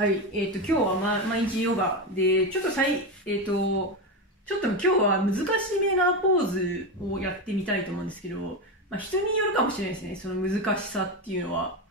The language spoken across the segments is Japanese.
はい、えっ、と、今日は、ま、毎日ヨガで、ちょっとさい、えっ、と、ちょっと今日は難しめなポーズをやってみたいと思うんですけど、まあ、人によるかもしれないですね、その難しさっていうのは。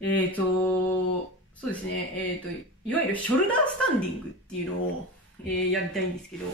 えっ、と、そうですね、えっ、と、いわゆるショルダースタンディングっていうのを、えーやりたいんですけど、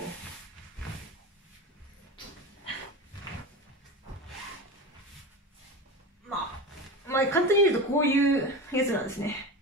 まあ、まあ、簡単に言うとこういうやつなんですね。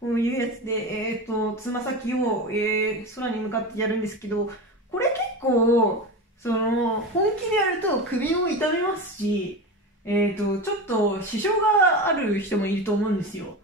こういうやつで、えっ、と、つま先を、えー空に向かってやるんですけど、これ結構、その、本気でやると首を痛めますし、えっ、と、ちょっと支障がある人もいると思うんですよ。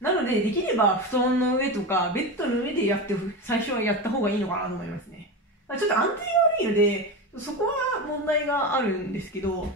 なので、できれば布団の上とか、ベッドの上でやって、最初はやった方がいいのかなと思いますね。ちょっと安定が悪いので、そこは問題があるんですけど、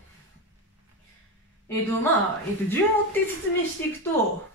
えっ、と、まあ、えっ、と、順を追って説明していくと、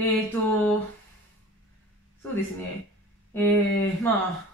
えっ、と、そうですね、えー、まあ、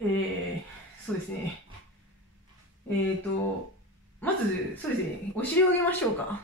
えー、そうですね、えっ、と、まず、そうですね、お尻を上げましょうか。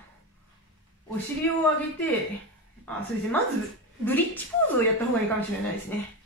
お尻を上げて、あ、そうですね、まず、ブリッジポーズをやった方がいいかもしれないですね。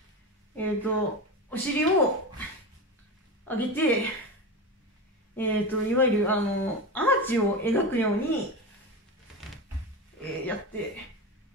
えっ、と、お尻を上げて、えっ、と、いわゆる、あの、アーチを描くように、やって、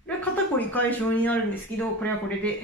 これは肩こり解消になるんですけど、これはこれで、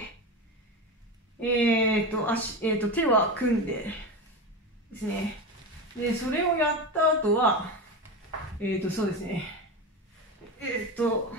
えっ、と、足、えっ、と、手は組んで、ですね。で、それをやった後は、えっ、と、そうですね。えっ、と、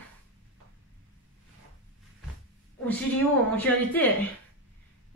お尻を持ち上げて、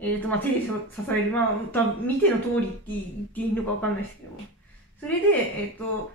えっ、と、まあ、手で支える、まあ、多分見ての通りって言っていいのかわかんないですけども、それで、えっ、と、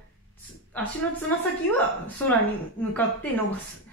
足のつま先は空に向かって伸ばす。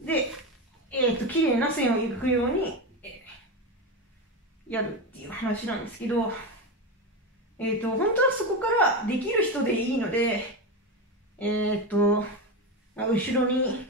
で、えっ、と、綺麗な線を描くように、えーやるっていう話なんですけど、えっ、と、本当はそこからできる人でいいので、えっ、と、後ろに、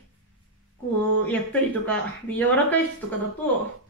こう、やったりとか、で柔らかい人とかだと、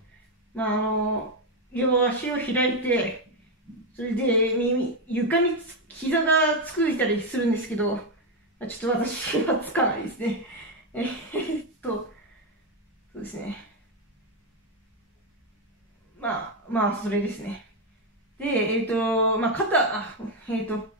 まあ、あの、両足を開いて、それで耳、床につ膝がつくいたりするんですけど、ちょっと私はつかないですね。えっと、そうですね。まあ、まあ、それですね。で、えっ、と、まあ、肩、あえっ、と、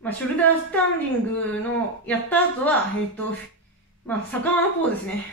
まあ、ショルダースタンディングのやった後は、えっ、と、まあ、魚のポーズですね。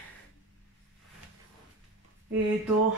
えっ、と、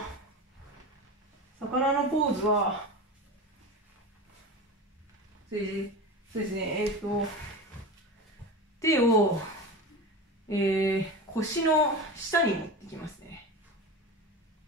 魚のポーズは、でそうですね、えっ、と、手を、えー、腰の下に持ってきますね。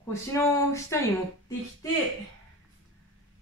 腰の下に持ってきて、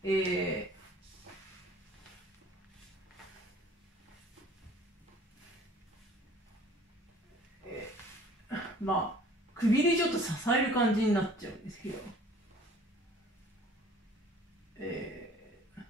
えーえーまあ、首でちょっと支える感じになっちゃうんですけど、えー、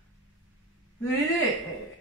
それで、えー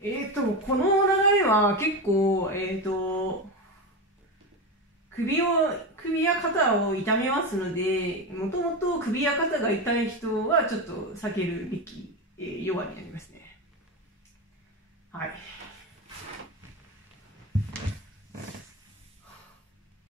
えー、と、この流れは結構、えー、と、首を、首や肩を痛めますので、もともと首や肩が痛い人はちょっと避けるべき、えー弱になりますね。はい。